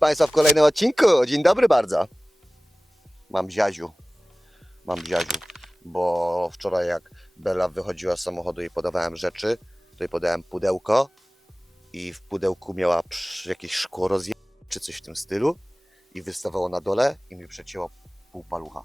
Państwa w kolejnym odcinku. Dzień dobry bardzo. Mam ziaziu. Mam ziaziu, bo wczoraj jak Bela wychodziła z samochodu i podawałem rzeczy, to jej podałem pudełko i w pudełku miała jakieś szkło rozje... czy coś w tym stylu i wystawało na dole i mi przecięło pół palucha.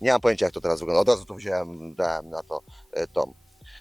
Nie mam pojęcia jak to teraz wygląda. Od razu to wziąłem, dałem na to e, tom.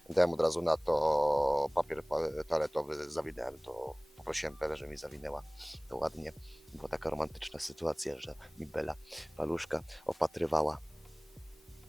Dałem od razu na to papier pa- toaletowy, zawinąłem to. Poprosiłem Belę, żeby mi zawinęła to ładnie. Była taka romantyczna sytuacja, że mi Bela paluszka opatrywała.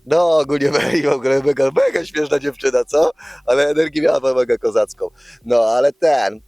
No, ogólnie Beli w ogóle mega, mega śmieszna dziewczyna, co? Ale energię miała mega kozacką. No, ale ten...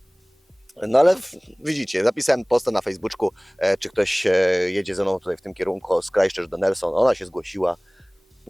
No ale widzicie, zapisałem posta na Facebooku, e, czy ktoś e, jedzie ze mną tutaj w tym kierunku z Christchurch do Nelson. Ona się zgłosiła.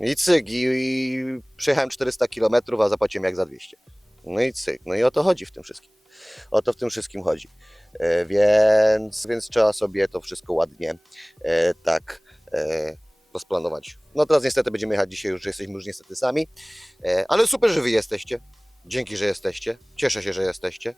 I cyk, i, i przejechałem 400 km, a zapłaciłem jak za 200. No i cyk, no i o to chodzi w tym wszystkim. O to w tym wszystkim chodzi. E, więc, więc trzeba sobie to wszystko ładnie e, tak e, rozplanować. No teraz niestety będziemy jechać dzisiaj, już jesteśmy już niestety sami, ale super, że wy jesteście. Dzięki, że jesteście. Cieszę się, że jesteście.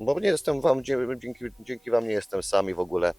Bo nie jestem wam, dzięki, dzięki wam nie jestem sami w ogóle.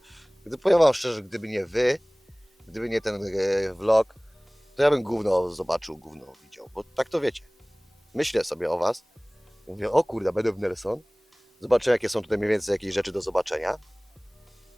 Gdy powiem wam szczerze, gdyby nie wy, gdyby nie ten vlog, to ja bym gówno zobaczył, gówno widział. Bo tak to wiecie. Myślę sobie o was. Mówię, o kurde, będę w Nelson. Zobaczę, jakie są tutaj mniej więcej jakieś rzeczy do zobaczenia.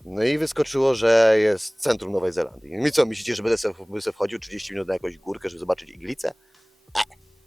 No i wyskoczyło, że jest centrum Nowej Zelandii. I co, myślicie, że będę sobie, wchodził 30 minut na jakąś górkę, żeby zobaczyć iglicę? E,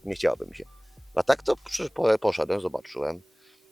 nie chciałoby mi się. A tak to poszedłem, zobaczyłem,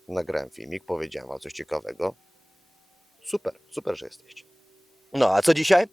nagrałem filmik, powiedziałem wam coś ciekawego. Super, super, że jesteście. No, a co dzisiaj?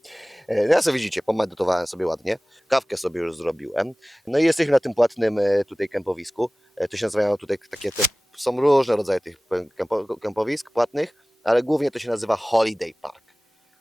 E, Ja sobie widzicie, pomedytowałem sobie ładnie, kawkę sobie już zrobiłem. No i jesteśmy na tym płatnym e, tutaj kępowisku. E, To się nazywają tutaj takie, te, są różne rodzaje tych kępo, kępowisk płatnych, ale głównie to się nazywa Holiday Park.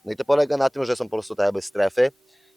No i to polega na tym, że są po prostu te jakby strefy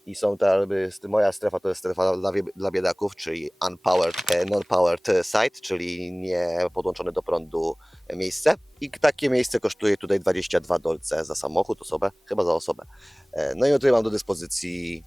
i są te jakby, moja strefa to jest strefa dla, dla biedaków, czyli unpowered, e, non-powered site, czyli nie podłączone do prądu miejsce. I takie miejsce kosztuje tutaj 22 dolce za samochód, osobę, chyba za osobę. E, No i tutaj mam do dyspozycji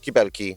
kibelki,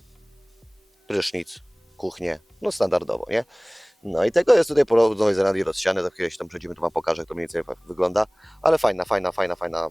prysznic, kuchnię, no standardowo, nie? No i tego jest tutaj po Nowej Zelandii rozsiane, za się tam przejdziemy, to wam pokażę, jak to mniej więcej wygląda, ale fajna, fajna, fajna, fajna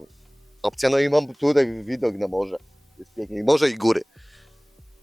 opcja. No i mam tutaj widok na morze, jest pięknie, i morze i góry.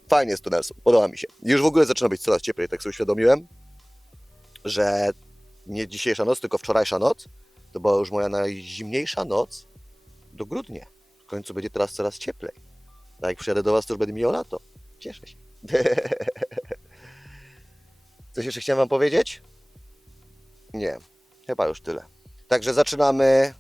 Fajnie jest tu Nelson, podoba mi się. Już w ogóle zaczyna być coraz cieplej, tak sobie uświadomiłem, że nie dzisiejsza noc, tylko wczorajsza noc, to była już moja najzimniejsza noc do grudnia. W końcu będzie teraz coraz cieplej. Tak jak przyjadę do Was, to już będę miał lato. Cieszę się. Coś jeszcze chciałem Wam powiedzieć? Nie, chyba już tyle. Także zaczynamy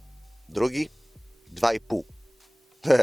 drugi, dwa i pół.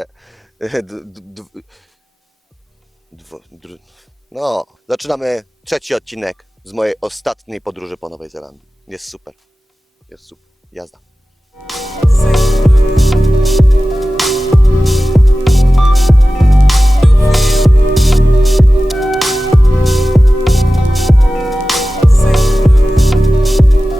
No, zaczynamy trzeci odcinek z mojej ostatniej podróży po Nowej Zelandii. Jest super. Jest super. Jazda.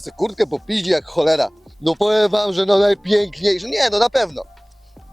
Sobie kurtkę po piździe jak cholera. No powiem wam, że no najpiękniejsze. Nie, no na pewno.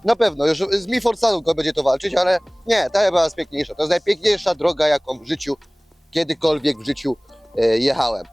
Na pewno, już z Mi Forsaną będzie to walczyć, ale nie, ta chyba jest piękniejsza. To jest najpiękniejsza droga, jaką w życiu, kiedykolwiek w życiu e, jechałem.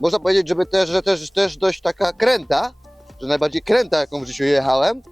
Można powiedzieć, żeby też, że też, też dość taka kręta, że najbardziej kręta, jaką w życiu jechałem.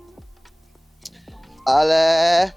Ale,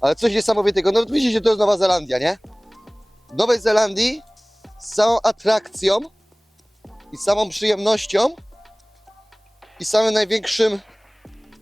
ale coś niesamowitego. No widzicie, to jest Nowa Zelandia, nie? W Nowej Zelandii z całą atrakcją i samą przyjemnością i samym największym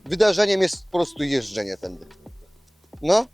wydarzeniem jest po prostu jeżdżenie tędy. No.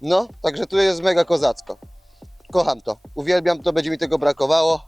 No, także tu jest mega kozacko. Kocham to. Uwielbiam to, będzie mi tego brakowało.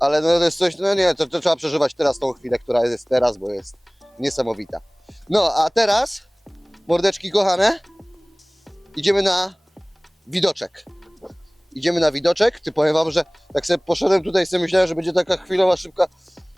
Ale no to jest coś, no nie, to, to trzeba przeżywać teraz tą chwilę, która jest teraz, bo jest niesamowita. No, a teraz, mordeczki kochane, idziemy na widoczek. Idziemy na widoczek. Ty powiem wam, że tak sobie poszedłem tutaj, sobie myślałem, że będzie taka chwilowa, szybka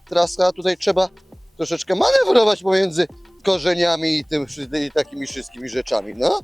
trasa. Tutaj trzeba troszeczkę manewrować pomiędzy korzeniami i, tym, i takimi wszystkimi rzeczami, no.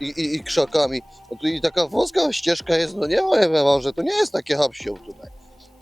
I, i, i krzakami. No tu i taka wąska ścieżka jest, no nie powiem wam, że to nie jest takie hapsią tutaj.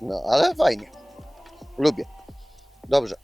No, ale fajnie. Lubię. Dobrze.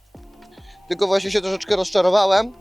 Tylko właśnie się troszeczkę rozczarowałem,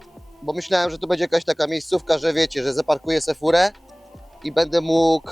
bo myślałem, że to będzie jakaś taka miejscówka, że wiecie, że zaparkuję se furę i będę mógł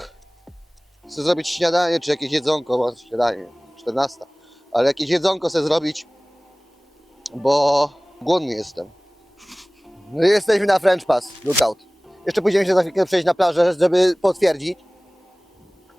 sobie zrobić śniadanie, czy jakieś jedzonko, bo śniadanie, 14, ale jakieś jedzonko sobie zrobić, bo głodny jestem. No jesteśmy na French Pass, lookout. Jeszcze pójdziemy się za chwilkę przejść na plażę, żeby potwierdzić,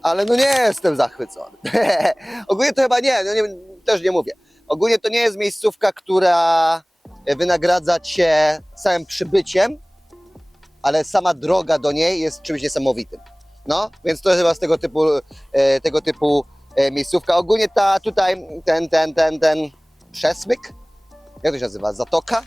ale no nie jestem zachwycony. Ogólnie to chyba nie, no nie, też nie mówię. Ogólnie to nie jest miejscówka, która wynagradza cię samym przybyciem, ale sama droga do niej jest czymś niesamowitym. No, więc to jest chyba z tego typu, e, tego typu e, miejscówka. Ogólnie ta tutaj, ten, ten, ten, ten przesmyk, jak to się nazywa, zatoka?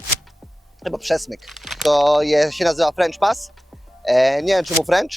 Chyba przesmyk. To jest, się nazywa French Pass. E, nie wiem czemu French,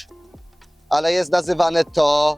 ale jest nazywane to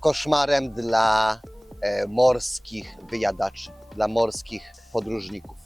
koszmarem dla e, morskich wyjadaczy, dla morskich podróżników.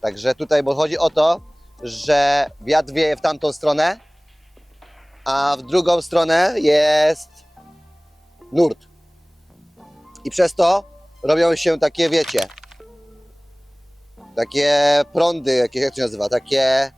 Także tutaj, bo chodzi o to, że wiatr wieje w tamtą stronę, a w drugą stronę jest nurt. I przez to robią się takie, wiecie, takie prądy, jak się nazywa, takie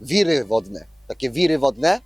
wiry wodne, takie wiry wodne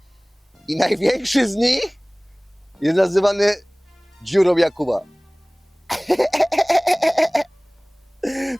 i największy z nich jest nazywany dziurą Jakuba.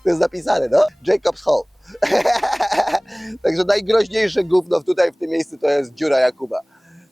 To jest napisane, no? Jacob's Hole. Także najgroźniejsze gówno tutaj w tym miejscu to jest dziura Jakuba.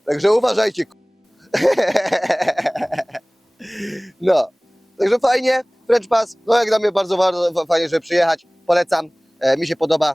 Także uważajcie. No, także fajnie. French Pass, no jak dla mnie bardzo, fajnie, żeby przyjechać. Polecam, e, mi się podoba.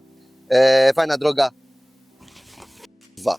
E, fajna droga. Dwa.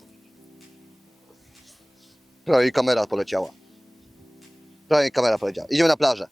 Prawie i kamera poleciała. Prawie kamera poleciała. Idziemy na plażę.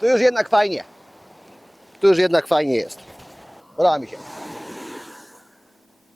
Tu już jednak fajnie. Tu już jednak fajnie jest. Podoba mi się.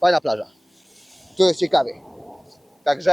Fajna plaża. Tu jest ciekawie. Także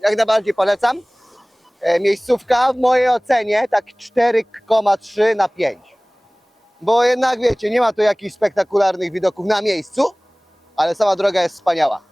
jak najbardziej polecam. E, Miejscówka w mojej ocenie tak 4,3 na 5. Bo jednak wiecie, nie ma tu jakichś spektakularnych widoków na miejscu, ale sama droga jest wspaniała.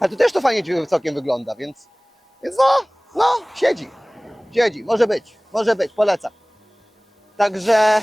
A tu też to fajnie całkiem wygląda, więc, więc no, no, siedzi. Siedzi, może być, może być, polecam. Także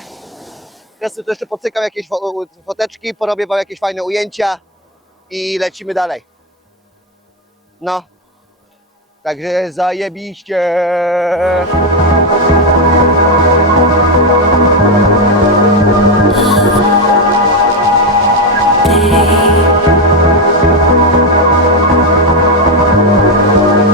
sobie tu jeszcze pocykam jakieś fo- foteczki, porobię wam jakieś fajne ujęcia i lecimy dalej. No. Także zajebiście.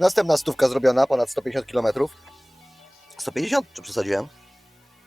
Następna stówka zrobiona, ponad 150 km. 150 czy przesadziłem?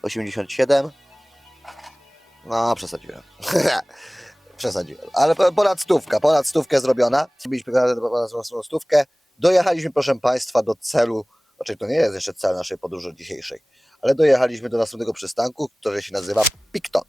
87? No, przesadziłem. przesadziłem. Ale po- ponad stówka, ponad stówkę zrobiona. Byliśmy ponad stówkę. Dojechaliśmy, proszę Państwa, do celu. Znaczy, to nie jest jeszcze cel naszej podróży dzisiejszej, ale dojechaliśmy do następnego przystanku, który się nazywa Picton.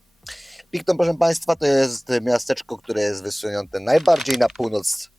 Picton, proszę Państwa, to jest miasteczko, które jest wysunięte najbardziej na północ,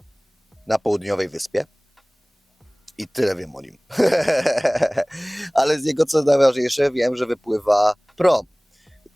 na południowej wyspie. I tyle wiem o nim. Ale z niego co najważniejsze, wiem, że wypływa prom,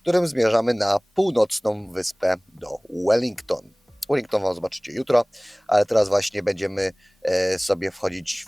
którym zmierzamy na północną wyspę do Wellington. Wellington wam zobaczycie jutro, ale teraz właśnie będziemy e, sobie wchodzić,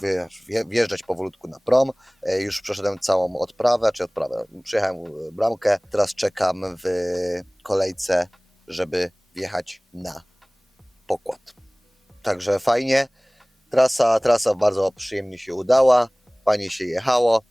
wjeżdżać powolutku na prom. E, Już przeszedłem całą odprawę, czy odprawę, przyjechałem bramkę, teraz czekam w kolejce, żeby wjechać na pokład. Także fajnie. Trasa, trasa bardzo przyjemnie się udała, fajnie się jechało.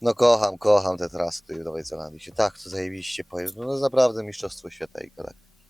No kocham, kocham te trasy tutaj w Nowej Zelandii. Się tak to zajebiście pojeździ. No, to jest naprawdę mistrzostwo świata i galaktyki.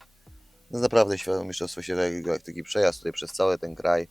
No naprawdę światło mistrzostwo świata i galaktyki. Przejazd tutaj przez cały ten kraj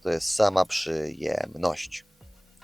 to jest sama przyjemność.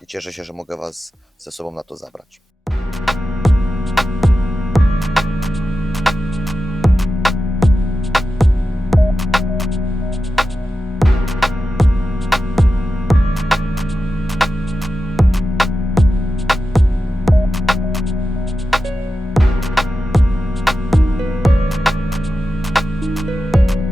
I cieszę się, że mogę Was ze sobą na to zabrać.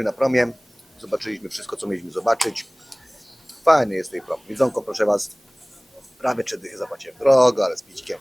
Byliśmy na promie, zobaczyliśmy wszystko, co mieliśmy zobaczyć. Fajny jest tej prom. Widzonko, proszę Was, prawie trzy dychy zapłaciłem. Drogo, ale z pićkiem,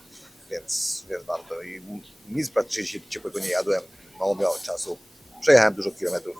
więc, więc warto. I nic praktycznie ciepłego nie jadłem, mało miałem czasu. Przejechałem dużo kilometrów.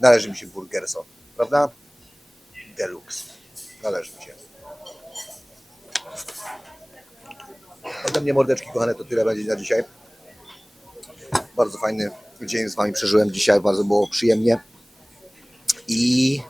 Należy mi się burgerso, prawda? Deluxe. Należy mi się. Ode mnie mordeczki kochane, to tyle będzie na dzisiaj. Bardzo fajny dzień z Wami przeżyłem dzisiaj, bardzo było przyjemnie. I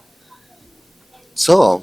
co?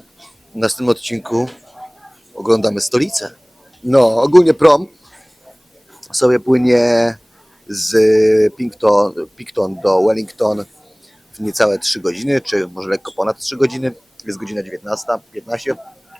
W następnym odcinku oglądamy stolicę. No, ogólnie prom sobie płynie z Picton, Picton do Wellington w niecałe 3 godziny, czy może lekko ponad 3 godziny. Jest godzina 19.15,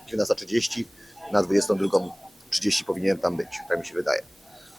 19.30, na 22.30 powinienem tam być, tak mi się wydaje.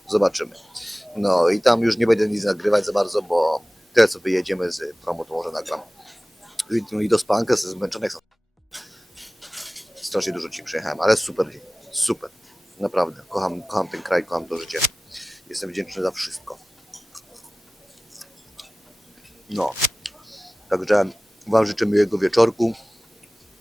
Zobaczymy. No i tam już nie będę nic nagrywać za bardzo, bo tyle co wyjedziemy z promu, to może nagram. No i do spanka, zmęczony jak sam. Strasznie dużo ci przyjechałem, ale super super. Naprawdę, kocham, kocham ten kraj, kocham to życie. Jestem wdzięczny za wszystko. No, także Wam życzę miłego wieczorku,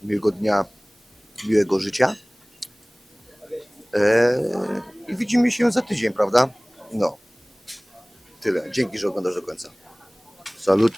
miłego dnia, miłego życia. Eee, I widzimy się za tydzień, prawda? No. Tyle. Dzięki, że oglądasz do końca. Salut.